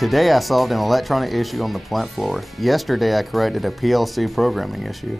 Today I solved an electronic issue on the plant floor. Yesterday I corrected a PLC programming issue.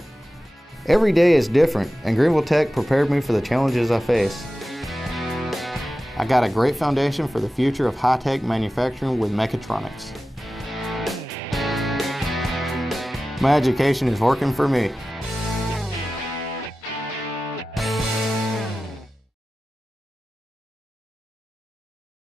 Every day is different, and Greenville Tech prepared me for the challenges I face. I got a great foundation for the future of high-tech manufacturing with mechatronics. My education is working for me.